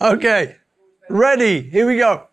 Okay, ready, here we go.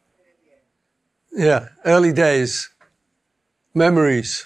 Yeah, early days, memories.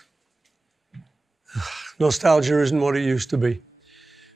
Nostalgia isn't what it used to be.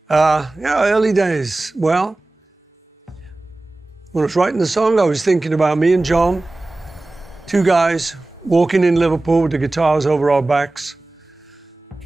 Uh, yeah, early days. Well, when I was writing the song, I was thinking about me and John, two guys walking in Liverpool with the guitars over our backs,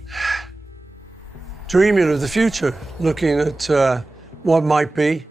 dreaming of the future, looking at uh, what might be,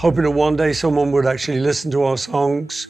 hoping that one day someone would actually listen to our songs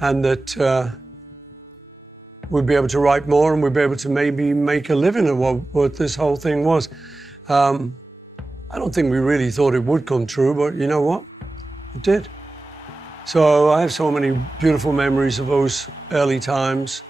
and that uh, we'd be able to write more and we'd be able to maybe make a living at what, what this whole thing was. Um, I don't think we really thought it would come true, but you know what? It did. So I have so many beautiful memories of those early times.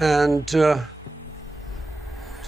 And uh,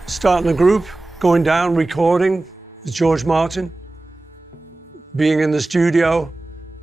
starting a group, going down, recording with George Martin, being in the studio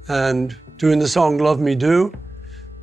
and doing the song Love Me Do.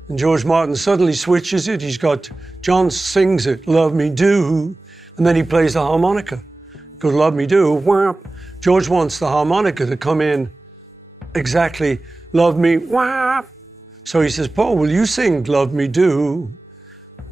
And George Martin suddenly switches it. He's got, John sings it, Love Me Do, and then he plays the harmonica. Good Love Me Do, whap. George wants the harmonica to come in exactly, Love Me, whap. So he says, Paul, will you sing Love Me Do?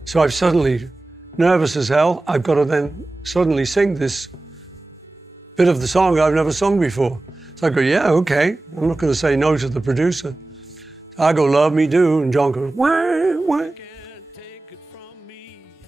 So I've suddenly, nervous as hell, I've got to then suddenly sing this bit of the song I've never sung before. So I go, yeah, okay. I'm not going to say no to the producer. I go, love me do, and John goes, why, why?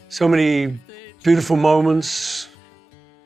So many beautiful moments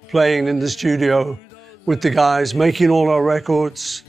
playing in the studio with the guys, making all our records,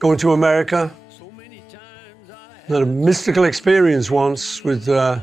going to America. Had a mystical experience once with uh,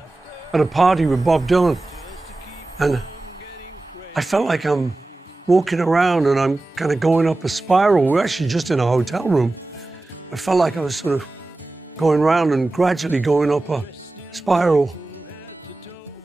at a party with Bob Dylan, and I felt like I'm walking around and I'm kind of going up a spiral. We're actually just in a hotel room. I felt like I was sort of going around and gradually going up a spiral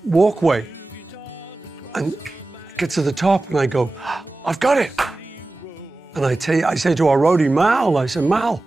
walkway. And I get to the top and I go, I've got it. And I, tell you, I say to our roadie, Mal, I said, Mal,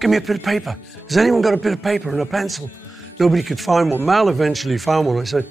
give me a bit of paper. Has anyone got a bit of paper and a pencil? Nobody could find one. Mal eventually found one. I said,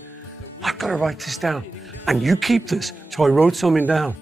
I've got to write this down. And you keep this. So I wrote something down.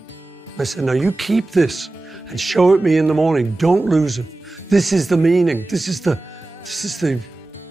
I said, now you keep this and show it me in the morning. Don't lose it. This is the meaning. This is the, this is the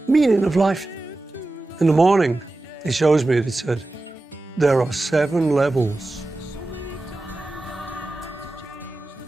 meaning of life. In the morning, he shows me it. It said, there are seven levels.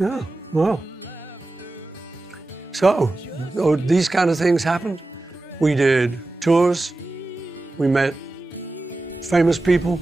Yeah, well. So, oh, these kind of things happened. We did tours. We met famous people.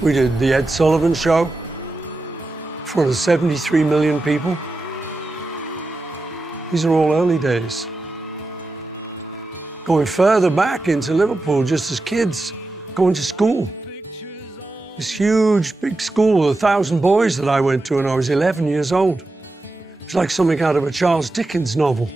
We did the Ed Sullivan Show in front of 73 million people. These are all early days. Going further back into Liverpool, just as kids, going to school. This huge, big school, a thousand boys that I went to when I was 11 years old. It's like something out of a Charles Dickens novel.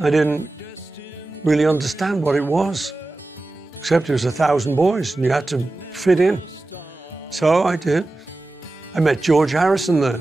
I didn't really understand what it was, except it was a thousand boys and you had to fit in. So I did. I met George Harrison there.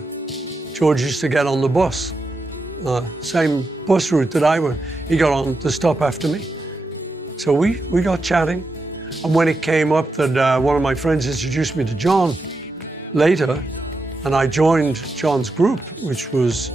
George used to get on the bus, uh, same bus route that I went. He got on the stop after me. So we, we got chatting. And when it came up that uh, one of my friends introduced me to John later, and I joined John's group, which was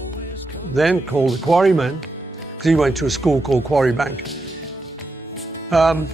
then called the Quarrymen, because he went to a school called Quarry Bank. Um,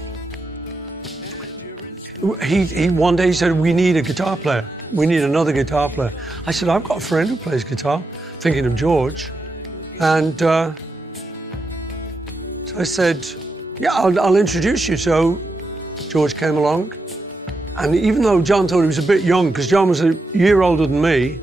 he, he one day said, we need a guitar player. We need another guitar player. I said, I've got a friend who plays guitar, thinking of George. And uh, I said, yeah, I'll, I'll introduce you. So George came along. And even though John thought he was a bit young, because John was a year older than me,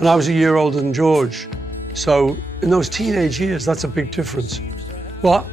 and I was a year older than George. So in those teenage years, that's a big difference. But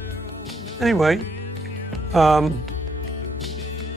anyway, um,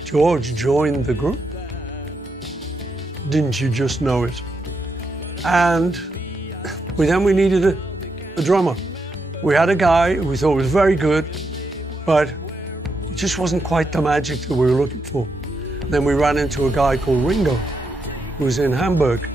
George joined the group. Didn't you just know it? And we, then we needed a, a drummer. We had a guy we thought was very good, but it just wasn't quite the magic that we were looking for. Then we ran into a guy called Ringo, who was in Hamburg.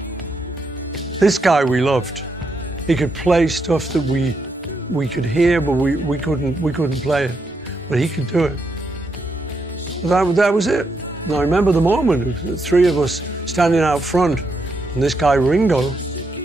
This guy we loved. He could play stuff that we we could hear, but we, we couldn't we couldn't play it. But he could do it. That, that was it. And I remember the moment, the three of us standing out front, and this guy Ringo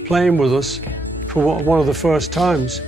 playing with us for one of the first times.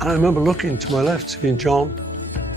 And I remember looking to my left, seeing John,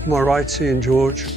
to my right, seeing George.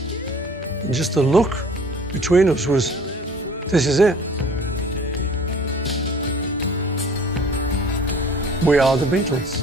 And just the look between us was, this is it. We are the Beatles.